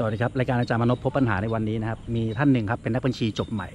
สวัสดีครับ รายการอาจารย์มนพพบปัญหาในวันนี้นะครับ มีท่านหนึ่งครับเป็นนักบัญชีจบใหม่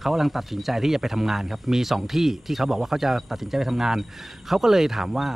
เขากำลังตัดสินใจที่จะไปทำงานครับ มี 2 ที่ที่เขาบอกว่าเขาจะตัดสินใจไปทำงาน เขาก็เลยถามว่า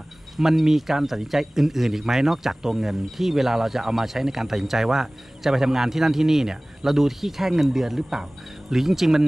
มันมีการตัดสินใจอื่น ๆ อีกไหมนอกจากตัวเงิน ที่เวลาเราจะเอามาใช้ในการตัดสินใจว่าจะไปทำงานที่นั่นที่นี่เนี่ยเราดูที่แค่เงินเดือนหรือเปล่า หรือจริง ๆ มัน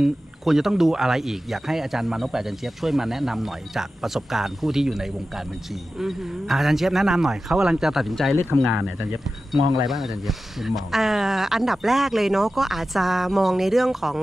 ควรจะต้องดูอะไรอีก อยากให้อาจารย์มานพกับอาจารย์เจี๊ยบช่วยมาแนะนำหน่อยจากประสบการณ์ผู้ที่อยู่ในวงการบัญชีอือหืออาจารย์เจี๊ยบแนะนำหน่อยเขากำลังจะตัดสินใจเลือกทำงานเนี่ยอาจารย์เจี๊ยบมองอะไรบ้างอาจารย์เจี๊ยบมุมมองเอ่ออันดับแรกเลยเนาะก็อาจจะมองในเรื่องของ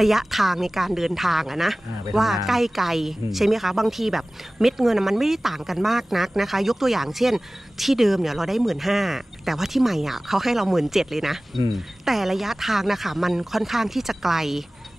ระยะทางในการเดินทางอะนะอ่ไปทำงนว่าใกล้ไกลอืมใช่ไหมคะบางทีแบบเม็ดเงินอะมันไม่ได้ต่างกันมากนักนะคะ ยกตัวอย่างเช่น ที่เดิมเนี่ยเราได้หมื่นห้าแต่ว่าที่ใหม่อะเขาให้เราหมื่นเจ็ดเลยนะอืมแต่ระยะทางนะคะมันค่อนข้างที่จะไกล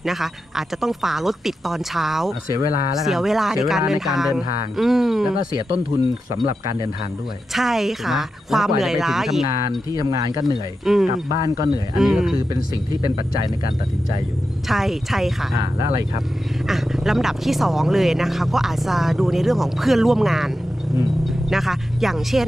นะคะ อาจจะต้องฝ่ารถติดตอนเช้าเอาเสียเวลาแล้วกันเสียเวลาในการเดินทางเดินทางอืมแล้วก็เสียต้นทุนสำหรับการเดินทางด้วย ใช่ค่ะถูกไหความเหนื่อยล้าแวกว่จะไปถึงอีกทำงานที่ทำงานก็เหนื่อยอืมกลับบ้านก็เหนื่อย อันนี้อืมก็คือเป็นสิ่งที่เป็นปัจจัยในการตัดสินใจอยู่ ใช่ใช่ค่ะอ่าแล้วอะไรครับอะลำดับที่สองเลยนะคะ ก็อาจจะดูในเรื่องของเพื่อนร่วมงานอืมนะคะ อย่างเช่น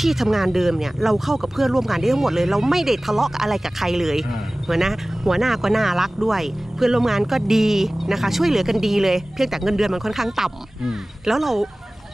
ที่ทำงานเดิมเนี่ยเราเข้ากับเพื่อนร่วมงานได้ทั้งหมดเลย เราไม่ได้ทะเลาะอะไรกับใครเลยอ่าหัวหน้าหัวหน้าก็น่ารักด้วย เพื่อนร่วมงานก็ดีนะคะ ช่วยเหลือกันดีเลย เพียงแต่เงินเดือนมันค่อนข้างต่ำอืมแล้วเรา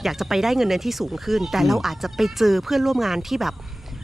อยากจะไปได้เงินเดือนที่สูงขึ้น แต่อืมเราอาจจะไปเจอเพื่อนร่วมงานที่แบบ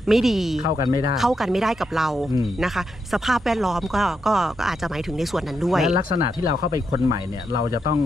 ไม่ดีเข้ากันไม่ได้เข้ากันไม่ได้กับเราอืมนะคะ สภาพแวดล้อมก็ก็ก็อาจจะหมายถึงในส่วนนั้นด้วยและลักษณะที่เราเข้าไปคนใหม่เนี่ยเราจะต้อง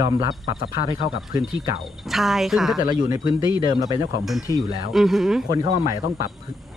ยอมรับปรับสภาพให้เข้ากับพื้นที่เก่า ใช่ซึ่งค่ะ ถ้าเกิดเราอยู่ในพื้นที่เดิมเราเป็นเจ้าของพื้นที่อยู่แล้ว อือหือคนเข้ามาใหม่ต้องปรับ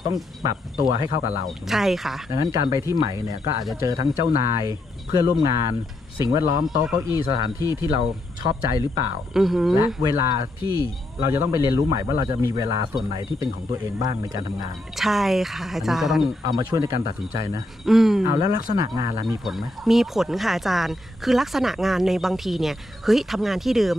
ต้องปรับตัวให้เข้ากับเราถูกไหมใช่ค่ะ ดังนั้นการไปที่ใหม่เนี่ยก็อาจจะเจอทั้งเจ้านายเพื่อนร่วมงานสิ่งแวดล้อมโต๊ะเก้าอี้สถานที่ที่เราชอบใจหรือเปล่า อือหือและเวลาที่เราจะต้องไปเรียนรู้ใหม่ว่าเราจะมีเวลาส่วนไหนที่เป็นของตัวเองบ้างในการทำงานใช่ค่ะอัอานจานี้รก็ต้องย์เอามาช่วยในการตัดสินใจนะอืม เอาแล้วลักษณะงานล่ะมีผลไหม มีผลค่ะอาจารย์ คือลักษณะงานในบางทีเนี่ย เฮ้ยทำงานที่เดิม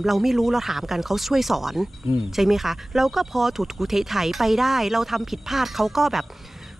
เราไม่รู้เราถามกันเขาช่วยสอน อืม ใช่ไหมคะ เราก็พอถูถูเทไถไปได้ เราทำผิดพลาดเขาก็แบบ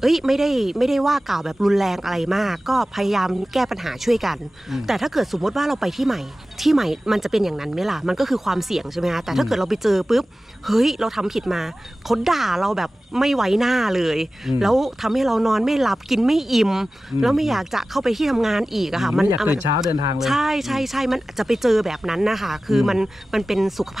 เอ้ยไม่ได้ไม่ได้ว่ากล่าวแบบรุนแรงอะไรมาก ก็พยายามแก้ปัญหาช่วยกันอืมแต่ถ้าเกิดสมมติว่าเราไปที่ใหม่ที่ใหม่มันจะเป็นอย่างนั้นไหมล่ะ มันก็คือความเสี่ยงใช่ไหมคะแต่ถ้าอืมเกิดเราไปเจอปุ๊บ เฮ้ย เราทำผิดมาเขาด่าเราแบบไม่ไว้หน้าเลยอืมแล้วทำให้เรานอนไม่หลับกินไม่อิ่มอืมแล้วไม่อยากจะเข้าไปที่ทำงานอีกอะค่ะไม่อยากตื่นเช้าเดินทางเลย ใช่ใช่ใช่มันจะไปเจอแบบนั้นนะคะ คืออมมันมันเป็นสุขภ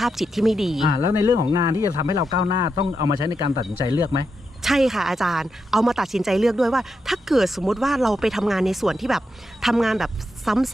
าพจิตที่ไม่ดีอ่าแล้วในเรื่องของงานที่จะทำให้เราก้าวหน้าต้องเอามาใช้ในการตัดสินใจเลือกไหมใช่ค่ะอาจารย์เอามาตัดสินใจเลือกด้วยว่า ถ้าเกิดสมมุติว่าเราไปทำงานในส่วนที่แบบทำงานแบบ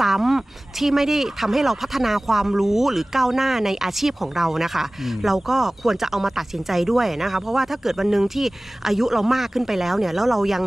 ซ้ำๆที่ไม่ได้ทำให้เราพัฒนาความรู้หรือก้าวหน้าในอาชีพของเรานะคะอืมเราก็ควรจะเอามาตัดสินใจด้วยนะคะ เพราะว่าถ้าเกิดวันหนึ่งที่อายุเรามากขึ้นไปแล้วเนี่ยแล้วเรายัง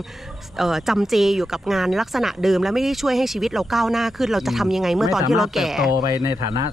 เอ่อจำเจอยู่กับงานลักษณะเดิม แล้วไม่ได้ช่วยให้ชีวิตเราก้าวหน้าขึ้น เราจะทำยังไงเมื่อตอนที่เราแก่ไม่สมถติบโตไปในฐานะ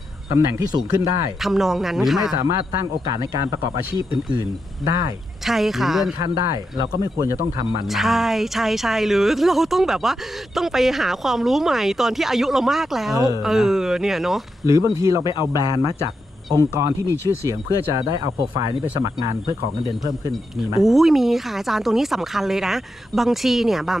ตำแหน่งที่สูงขึ้นได้ ทำนองนั้นหรือค่ะไม่สามารถตั้งโอกาสในการประกอบอาชีพอื่น ๆ ได้ใช่หรือค่ะ เลื่อนขั้นได้ เราก็ไม่ควรจะต้องทำมันนานใช่ใช่ใช่หรือเราต้องแบบว่าต้องไปหาความรู้ใหม่ตอนที่อายุเรามากแล้วเอเอออเนี่ยเนาะ หรือบางทีเราไปเอาแบรนด์มาจากองค์กรที่มีชื่อเสียง เพื่อจะได้เอาโปรไฟล์นี้ไปสมัครงานเพื่อของเงินเดือนเพิ่มขึ้นมีไหม อุ้ยมีค่ะอาจารย์ตรงนี้สำคัญเลยนะ บางทีเนี่ยแบบ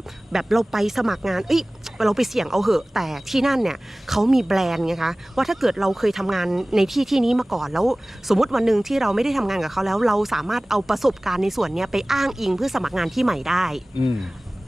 แบบเราไปสมัครงานเอ้ย เราไปเสี่ยงเอาเหอะ แต่ที่นั่นเนี่ยเขามีแบรนด์ไงคะว่าถ้าเกิดเราเคยทำงานในที่ที่นี้มาก่อนแล้ว สมมติวันหนึ่งที่เราไม่ได้ทำงานกับเขาแล้ว เราสามารถเอาประสบการณ์ในส่วนเนี้ยไปอ้างอิงเพื่อสมัครงานที่ใหม่ได้อืม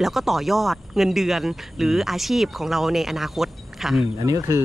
แล้วก็ต่อยอดเงินเดือนหรืออาชีพของเราในอนาคตค่ะอืมอันนี้ก็คือ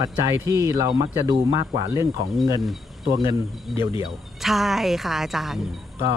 ปัจจัยที่เรามักจะดูมากกว่าเรื่องของเงินตัวเงินเดี่ยวใช่ค่ะอาจารๆย์อืมก็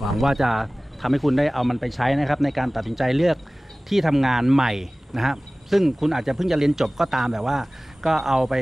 หวังว่าจะทำให้คุณได้เอามันไปใช้นะครับ ในการตัดสินใจเลือกที่ทำงานใหม่ นะฮะซึ่งคุณอาจจะเพิ่งจะเรียนจบก็ตามแต่ว่า ก็เอาไป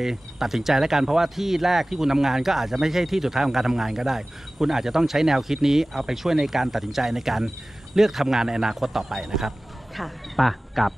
ตัดสินใจแล้วกัน เพราะว่าที่แรกที่คุณทำงานก็อาจจะไม่ใช่ที่สุดท้ายของการทำงานก็ได้ คุณอาจจะต้องใช้แนวคิดนี้เอาไปช่วยในการตัดสินใจในการเลือกทำงานในอนาคตต่อไปนะครับ ค่ะไป่ะกลับ